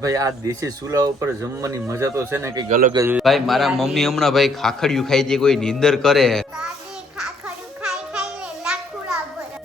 ભાઈ આ દેશી ચૂલા ઉપર જમવાની મજા તો છે ને કંઈક અલગ જ ભાઈ મારા મમ્મી હમણાં ભાઈ ખાખડિયું ખાઈ જે કોઈ નીંદર કરે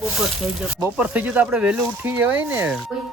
બપોર થઈ ગયો બપોર થઈ ગયું તો આપણે વહેલું ઉઠી જવાય ને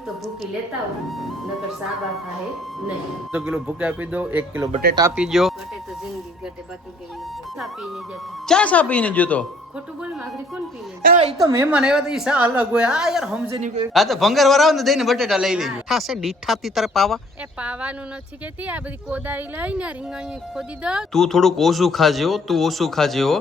તો ભૂકી લેતા હોય સાબા થાય નહીં. તો કિલો ભૂકે આપી દો એક કિલો બટેટા આપી દો ઘટે તો જિંદગી ઘટે બાકી કઈ નથી. ચા પીને જતા. ચા સા પીને જોતો ખોટું બોલ માગરી કોણ પીને? એ તો મહેમાન આવ્યા તો ઈ સા અલગ હોય. આ યાર સમજે નહીં હા તો ભંગાર ને દઈને બટેટા લઈ લેજો. દીઠાતી તારે પાવા. એ પાવાનું નથી કેતી આ બધી કોદાળી લઈને રીંગણ ખોદી દો. તું થોડુંક ઓછું ખાજે તું ઓછું ખાજે હો.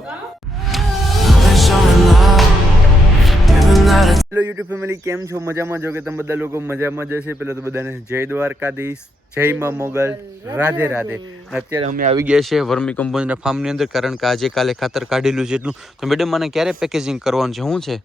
હેલો યુટ્યુબ ફેમિલી કેમ છો? મજામાં જો કે તમે બધા લોકો મજામાં જશે પેલા તો બધાને જય દ્વારકાધીશ જય માં મોગલ રાધે રાધે. અત્યારે અમે આવી ગયા છે વર્મી કમ્પોઝના ફાર્મની અંદર કારણ કે આજે કાલે ખાતર કાઢેલું છે એટલું. તો મેડમ મને ક્યારે પેકેજિંગ કરવાનું છે? શું છે?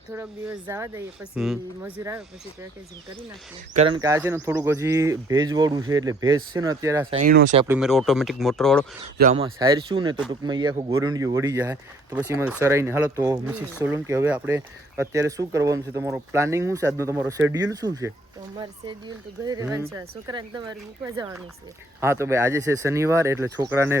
થોડોક દિવસ જવા દઈએ પછી મજૂર આવે પછી પેકેજિંગ કરી નાખીએ. કારણ કે આ છે ને થોડુંક હજી ભેજવાળું છે એટલે ભેજ છે ને અત્યારે આ સાઈણો છે આપણી મેરે ઓટોમેટિક મોટરવાળો જો આમાં સાયરશું ને તો ટૂંકમાં એ આખું ગોરંડિયું વળી જાય. તો પછી એમાં સરાઈને હાલો તો મિસિસ સોલંકી હવે આપણે અત્યારે શું કરવાનું છે તમારો? પ્લાનિંગ શું છે? આજનો તમારો શેડ્યુલ શું છે? તો શેડ્યુલ તો ઘરે રહેવાનું છે. છોકરાને તમારે મૂકવા જવાનું છે. હા તો ભાઈ આજે છે શનિવાર એટલે છોકરાને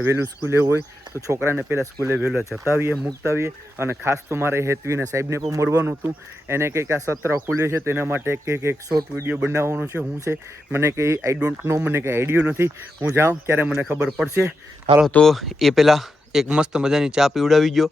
વહેલું સ્કૂલે હોય. તો છોકરાને પહેલાં સ્કૂલે વહેલા જતાવીએ મૂકતાવીએ મૂકતા અને ખાસ તો મારે હેતવીને સાહેબને પણ મળવાનું હતું. એને કંઈક આ સત્ર ખુલ્યું છે તેના માટે કંઈક એક શોર્ટ વીડિયો બનાવવાનો છે હું છે. મને કંઈ આઈ ડોન્ટ નો મને કંઈ આઈડિયો નથી. હું જાઉં ત્યારે મને ખબર પડશે. હાલો તો એ પહેલાં એક મસ્ત મજાની ચા પીવડાવી ગયો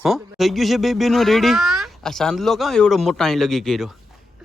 હો? થઈ ગયું છે બે બેનો રેડી આ સાંદલો કામ એવડો મોટા અહીં લગી કર્યો.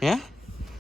હે?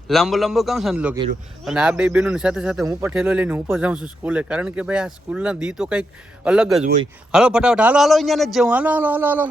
લાંબો લાંબો કામ સાંદલો કર્યો. અને આ બે બહેનોની સાથે સાથે હું પણ ઠેલો લઈને હું પણ જાઉં છું સ્કૂલે, કારણ કે ભાઈ આ સ્કૂલના દી તો કંઈક અલગ જ હોય. હાલો, ફટાફટ. હાલો હાલો, અહીંયા જ જવું. હાલો હાલો હાલો હાલો.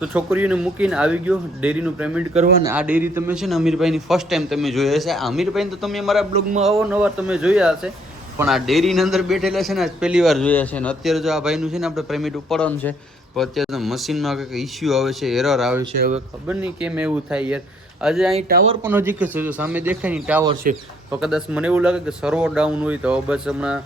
તો છોકરીઓને મૂકીને આવી ગયો ડેરીનું પેમેન્ટ કરવા અને આ ડેરી તમે છે ને અમીરભાઈની ફર્સ્ટ ટાઈમ તમે જોયા હશે. અમીરભાઈને તો તમે અમારા બ્લોગમાં અવારનવાર તમે જોયા હશે. પણ આ ડેરીની અંદર બેઠેલા છે ને આજ પહેલી વાર જોયા છે. અને અત્યારે જો આ ભાઈનું છે ને આપણે પેમેન્ટ ઉપાડવાનું છે. પણ અત્યારે મશીનમાં કંઈક ઇસ્યુ આવે છે એરર આવે છે. હવે ખબર નહીં કેમ એવું થાય યાર. આજે અહીં ટાવર પણ નજીક છે. જો સામે દેખાય ને ટાવર છે. તો કદાચ મને એવું લાગે કે સર્વર ડાઉન હોય તો બસ હમણાં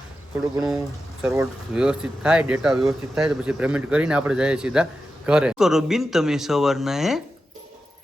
થોડું ઘણું સર્વર વ્યવસ્થિત થાય ડેટા વ્યવસ્થિત થાય તો પછી પેમેન્ટ કરીને આપણે જઈએ સીધા ઘરે. કરો બિન તમે સવારના હે?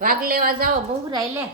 ભાગ લેવા જાઓ બહુરાય લે.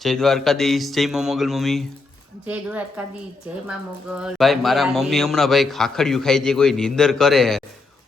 જય દ્વારકાધીશ જય મા મોગલ મમ્મી. જય દ્વારકાધીશ જય મા મોગલ ભાઈ મારા મમ્મી હમણાં ભાઈ ખાખડિયું ખાઈ જે કોઈ નીંદર કરે.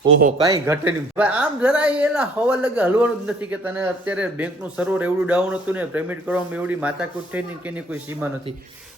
ઓહો કઈ ઘટે નહીં. ભાઈ આમ જરાય એલા હવા લગે હલવાનું જ નથી કે તને અત્યારે બેંકનું સર્વર એવડું ડાઉન હતું ને પેમેન્ટ કરવામાં એવડી માથાકૂટ થઈ ને કે એની કોઈ સીમા નથી.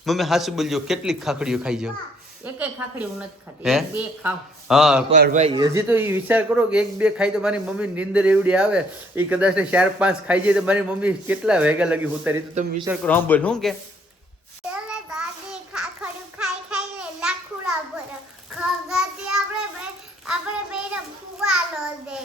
મમ્મી હાસુ બોલજો કેટલી ખાખડીઓ ખાઈ જાવ એકે ખાખડી હું નથી ખાતી બે ખાવ હા પણ ભાઈ હજી તો એ વિચાર કરો કે એક બે ખાઈ તો મારી મમ્મી નીંદર એવડી આવે. એ કદાચ ચાર પાંચ ખાઈ જાય તો મારી મમ્મી કેટલા વેગા લગી ઉતારી. તો તમે વિચાર કરો હા બોલ શું કે એટલે દાદી ખાખડું ખાઈ ખાઈને લાખુડા ભરે ખગાતી આપણે બે- આપણે બેને ફુવાલો દે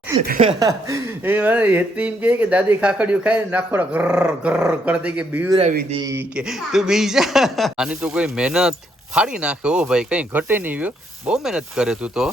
એ મારે હેતી એમ કે દાદી ખાખડીઓ ખાય ને નાખોડા ઘર ઘર કરતી કે બીવરાવી દે કે તું બીજા. આની તો કોઈ મહેનત ફાડી નાખે. ઓ ભાઈ કઈ ઘટે નહીં બહુ મહેનત કરે તું તો.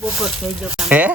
બપોર થઈ ગયો હે?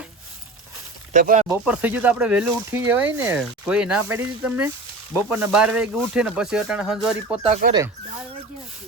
તો પણ બપોર થઈ ગયો તો આપણે વહેલું ઉઠી જવાય ને. કોઈ ના પાડી દીધી તમને? બપોરના બાર વાગે ઉઠે ને પછી અટાણે હંજવારી પોતા કરે.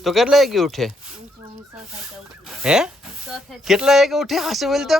તો કેટલા વાગે ઉઠે? હું હું? હે કેટલા વાગે ઉઠે હાસુ બોલ તો?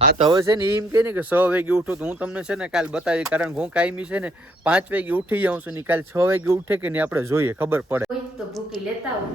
હા તો હવે છે ને એમ કે ને કે છ વાગે ઉઠું તો હું તમને છે ને કાલ બતાવી કારણ હું કાયમી છે ને પાંચ વાગે ઉઠી જાઉં છું ને કાલ છ વાગે ઉઠે કે નહીં આપણે જોઈએ ખબર પડે. તો ભૂકી લેતા હોય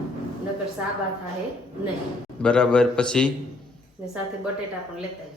નકર સાબા થાય નહીં. બરાબર પછી? ને સાથે બટેટા પણ લેતા.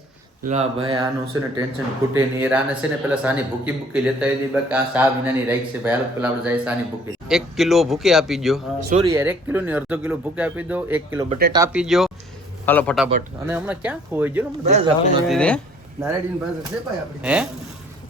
લા ભાઈ આનું છે ને ટેન્શન ખૂટે નહીં. રાને આને છે ને પેલા સાની ભૂકી ભૂકી લેતા આવી બાકી આ સા વિનાની રાઈક છે ભાઈ. હાલ પેલા આપણે જાય સાની ભૂકી. એક કિલો ભૂકી આપી દો સોરી યાર એક કિલો ની અડધો કિલો ભૂકી આપી દો. એક કિલો બટેટા આપી દો હાલો ફટાફટ. અને હમણાં ક્યાં ખોવાઈ ગયો ને હમણાં નથી ને? નારાયણ પાસે છે ભાઈ આપણે. હે?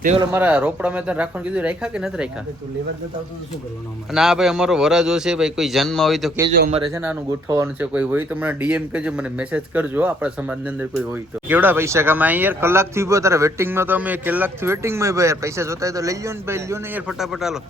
તે ઓલા મારા રોપડા મેં તને રાખવાનું કીધું રાખ્યા કે નથી રાખ્યા? તું લેવા જતા તો શું કરવાનું અમારે? અને આ ભાઈ અમારો વરાજો છે ભાઈ કોઈ જન્મ હોય તો કેજો અમારે છે ને આનું ગોઠવવાનું છે કોઈ હોય તો મને ડીએમ કરજો મને મેસેજ કરજો આપણા સમાજની અંદર કોઈ હોય તો. કેવડા પૈસા કમાય? યાર કલાકથી ઊભો તારા વેટિંગમાં તો અમે કલાકથી વેટિંગમાં ભાઈ પૈસા જોતા હોય તો લઈ લ્યો ને ભાઈ લ્યો ને યાર ફટાફટ હાલો.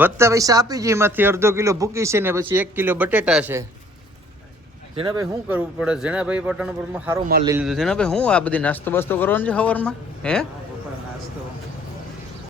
વધતા પૈસા આપી જોઈએ એમાંથી અડધો કિલો ભૂકી છે ને પછી એક કિલો બટેટા છે. જેનાભાઈ શું કરવું પડે? જેનાભાઈ પટાણા પર સારો માલ લઈ લીધો. જેનાભાઈ હું આ બધી નાસ્તો બાસ્તો કરવાનો છે સવારમાં હે?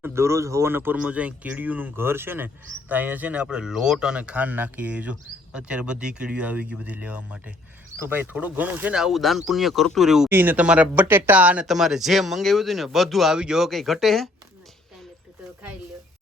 દરરોજ હવનપુરમાં જે કીડીઓનું ઘર છે ને તો અહીંયા છે ને આપણે લોટ અને ખાંડ નાખીએ જો અત્યારે બધી કીડીઓ આવી ગઈ બધી લેવા માટે. તો ભાઈ થોડું ઘણું છે ને આવું દાન પુણ્ય કરતું રહેવું. ને તમારા બટેટા અને તમારે જે મંગાવ્યું હતું ને બધું આવી ગયું. કઈ ઘટે હે?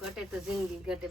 ઘટે.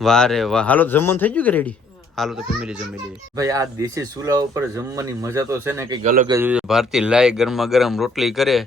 વાહ. હાલો જમવાનું થઈ ગયું કે રેડી હાલો તો ફેમિલી જમી લઈએ. ભાઈ આ દેશી ચૂલા ઉપર જમવાની મજા તો છે ને કંઈક અલગ જ હોય. ભારતી લાય ગરમા ગરમ રોટલી કરે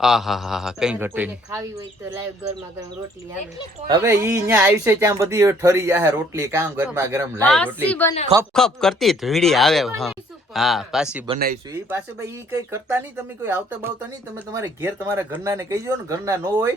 હા હા હા કઈ ઘટે નહીં. ખાવી હોય તો લાઈવ ગરમા ગરમ રોટલી આવે હવે ઈ ન્યા આવશે ત્યાં બધી ઠરી જાય રોટલી કામ ગરમા ગરમ લાવી રોટલી. ખપ ખપ કરતી ધીડી આવે હા. હા પાછી બનાવીશું. એ પાસે ભાઈ એ કઈ કરતા નહીં તમે કોઈ આવતા બાવતા નહીં. તમે તમારે ઘેર તમારા ઘરના ને કહી દો ને ઘરના ન હોય.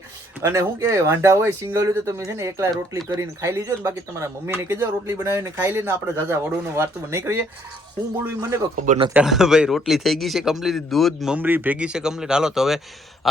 અને શું કે વાંઢા હોય સિંગલ તો તમે છે ને એકલા રોટલી કરીને ખાઈ લીજો ને બાકી તમારા મમ્મીને કહેજો રોટલી બનાવીને ખાઈ લઈને આપણે જાજા વડોનું વાત નહીં કરીએ. હું બોલું મને કોઈ ખબર નથી. હાલો ભાઈ રોટલી થઈ ગઈ છે કમ્પ્લીટ દૂધ મમરી ભેગી છે કમ્પ્લીટ હાલો તો હવે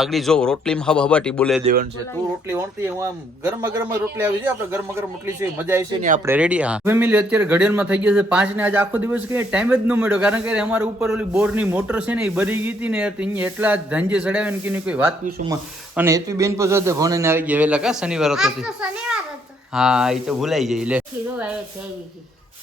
આગળ જો રોટલીમાં હબ હબાટી બોલે દેવાનું છે. તું રોટલી વણતી હું આમ ગરમા ગરમ રોટલી આવી છે આપણે ગરમ ગરમ રોટલી છે મજા આવી છે ને આપણે રેડી હા. ફેમિલી અત્યારે ઘડિયાળમાં થઈ ગયા છે પાંચ ને આજે આખો દિવસ કઈ ટાઈમ જ ન મળ્યો. કારણ કે અમારે ઉપર ઓલી બોરની મોટર છે ને એ ભરી ગઈ હતી ને એટલે અહીંયા એટલા ધંજે ચડાવે ને કે એની કોઈ વાત પૂછું માં અને હેતવી બેન પછી સાથે ભણીને આવી ગયા વહેલા કા શનિવાર હતો તે. તો શનિવાર હતો. હા એ તો ભૂલાઈ જાય લે.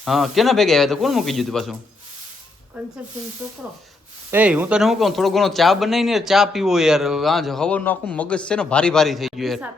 હા કેના ભેગા આવ્યા તો કોણ મૂકી ગયું તું પાછું છોકરો. એ હું તને શું કહું થોડો ઘણો ચા બનાવીને ચા પીવો યાર. આજ હવાનું આખું મગજ છે ને ભારી ભારી થઈ ગયું યાર.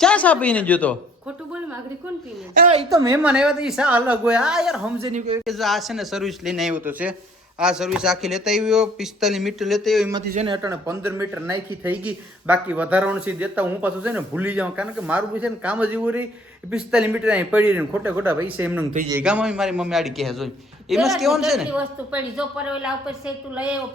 ચા સા પીને જોતો? ખોટું બોલ માગડી કોણ પીને એ તો મહેમાન આવ્યા તો એ સા અલગ હોય? આ યાર સમજે નહીં કે આ છે ને સર્વિસ લઈને આવ્યો તો છે. આ સર્વિસ આખી લેતા આવ્યો પિસ્તાલીસ મીટર લેતા આવ્યો એમાંથી છે ને અટાણે પંદર મીટર નાખી થઈ ગઈ. બાકી વધારાનું છે દેતા હું પાછું છે ને ભૂલી જાઉં કારણ કે મારું બી છે ને કામ જ એવું રહી પિસ્તાલીસ મીટર અહીં પડી રહીને ખોટા ખોટા પૈસા એમને થઈ જાય. ગામ મારી મમ્મી આડી કહે જોઈ. એમ જ કહેવાનું છે ને. વસ્તુ પડી જો પર ઓલા ઉપર છે તું લઈ આવ્યો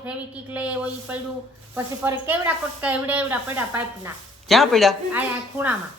ફેવિકિક લઈ આવ્યો ઈ પડ્યું. પછી પર કેવડા કટકા એવડા એવડા પડ્યા પાઇપના. ક્યાં પડ્યા? આ ખૂણામાં.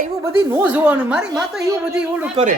એવું બધી નો જોવાનું. મારી માતા તો એવું બધી ઓલું કરે.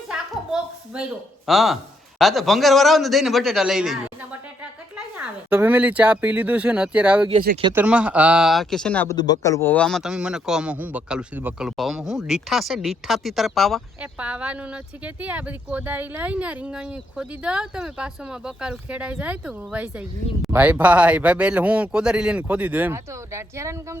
આખો બોક્સ ભર્યો. હા. હા તો ભંગાર વાર આવે ને દઈને બટેટા લઈ લેજો એના બટેટા કેટલા જ આવે તો ફેમિલી ચા પી લીધું છે ને અત્યારે આવી ગયા છે ખેતરમાં. આ કે છે ને આ બધું બક્કલ પાવા આમાં તમે મને કહો આમાં હું બકાલું છે બકાલું પાવામાં હું દીઠા છે? દીઠાથી તારે પાવા? એ પાવાનું નથી કેતી આ બધી કોદાળી લઈને રીંગણી ખોદી દો. તમે પાછોમાં બક્કાલું ખેડાઈ જાય તો વવાઈ જાય ભાઈ ભાઈ ભાઈ એટલે હું કોદારી લઈને ખોદી દઉં એમ. તો દાઢિયારાનું કામ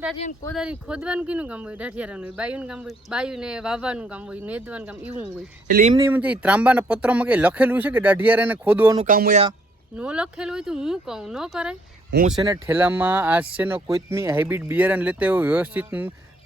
દાઢિયાનું કોદાળી ખોદવાનું કીનું કામ હોય? દાઢિયારાનું બાયુનું કામ હોય? બાયુને વાવવાનું કામ હોય નેદવાનું કામ એવું હોય? એટલે એમની એમ છે ત્રાંબાના પત્રમાં કઈ લખેલું છે કે દાઢિયારાને ખોદવાનું કામ હોય આ? નો લખેલું હોય તો હું કહું ન કરાય. હું છે ને ઠેલામાં આ છે ને કોઈતમી હાઇબ્રિડ બિયારણ લેતા હોય વ્યવસ્થિત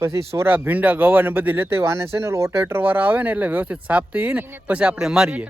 પછી સોરા ભીંડા ગવા ને બધી લેતા હોય આને છે ને ઓટોએટર વાળા આવે ને એટલે વ્યવસ્થિત સાફ થઈ ને પછી આપણે મારીએ.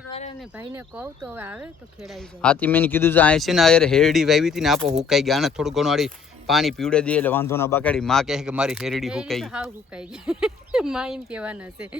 ભાઈને કહું તો હવે આવે તો ખેડાઈ જાય. હાથી મેં કીધું છે આ છે ને યાર હેરડી વાવી હતી ને આપો હુકાઈ ગયા આને થોડું ઘણું આડી પાણી પીવડે દે એટલે વાંધો ના બાકાડી. માં કહે કે મારી હેરડી હુકાઈ હાવ હુકાઈ ગઈ. માં એમ કહેવાના છે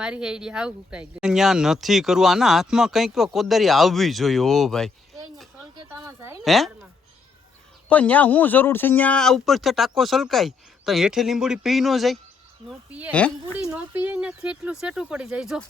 મારી હેડી હાવ હુકાઈ ગઈ. અહીંયા નથી કરવું આના હાથમાં કંઈક તો કોદારી આવવી જોઈએ ઓ ભાઈ એ અહીંયા કોલકાતામાં જાય હે? પણ ત્યાં હું જરૂર છે ત્યાં ઉપરથી ટાકો સલકાય તો હેઠે લીંબોડી પી ન જાય. નો પીએ લીંબુડી નો પીએ ને એટલું સેટું પડી જાય જો.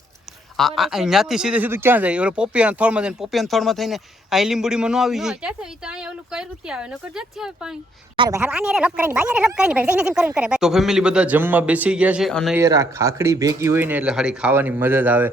આ આ અહીંયાથી સીધે સીધું ક્યાં જાય? ઓલો પોપિયાના થળમાં જઈને પોપિયાના થળમાં થઈને આ લીંબોડીમાં ન આવી જાય. ક્યાં થયું? ઈ તો અહીંયા ઓલું કર્યું ત્યાં આવે નકર જતી આવે પાણી? સારું ભાઈ આને લપ કરીને ભાઈ લપ કરીને ભાઈ એને જેમ કરવું કરે તો ફેમિલી બધા જમવા બેસી ગયા છે અને યાર આ ખાખડી ભેગી હોય ને એટલે હાડી ખાવાની મજા આવે.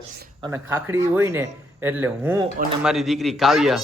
અને ખાખડી હોય ને એટલે હું અને મારી દીકરી કાવ્યા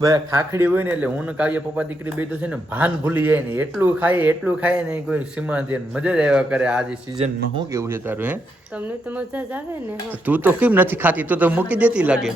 બધા ખાખડી હોય ને એટલે હું ને કાવ્ય પપ્પા દીકરી બે તો છે ને ભાન ભૂલી જાય ને એટલું ખાય એટલું ખાય ને કોઈ સીમા દે મજા જ આવ્યા કરે આ જે સિઝનમાં શું કેવું છે તારું હે? તમને તો મજા જ આવે ને તું તો કેમ નથી ખાતી? તું તો મૂકી દેતી લાગે.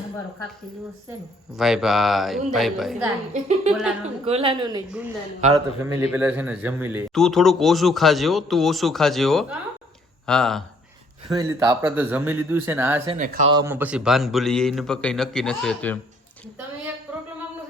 ભાઈ ભાઈ ભાઈ ભાઈ. ગોલાનું નહીં ગુંદાનું. હાલ તો ફેમિલી પેલા છે ને જમી લે. તું થોડુંક ઓછું ખાજે તું ઓછું ખાજે હા. ફેમિલી તો આપણે તો જમી લીધું છે ને આ છે ને ખાવામાં પછી ભાન ભૂલી જાય એનું પણ કઈ નક્કી નથી રહેતું એમ. તમે એક પ્રોબ્લેમ આપનો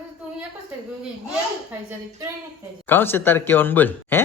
છે તારે કેવાનું બોલ હે?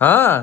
હા.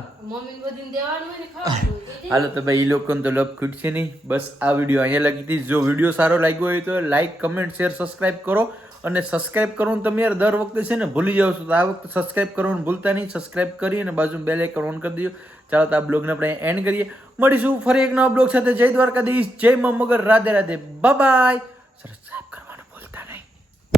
હાલો તો ભાઈ એ લોકોને તો લપ ખૂટશે નહીં. બસ આ વીડિયો અહીંયા લગી હતી જો વીડિયો સારો લાગ્યો હોય તો લાઈક કમેન્ટ શેર સબસ્ક્રાઇબ કરો. અને સબસ્ક્રાઇબ કરવાનું તમે યાર દર વખતે છે ને ભૂલી જાઓ છો. તો આ વખતે સબસ્ક્રાઇબ કરવાનું ભૂલતા નહીં. સબસ્ક્રાઇબ કરી અને બાજુ બેલ આઇકન ઓન કરી દો ચાલો તો આ બ્લોગને આપણે એન્ડ કરીએ. મળીશું ફરી એક નવા બ્લોગ સાથે. જય દ્વારકાધીશ. જય મગર. રાધે રાધે. બાય સબસ્ક્રાઇબ કરવાનું ભૂલતા નહીં.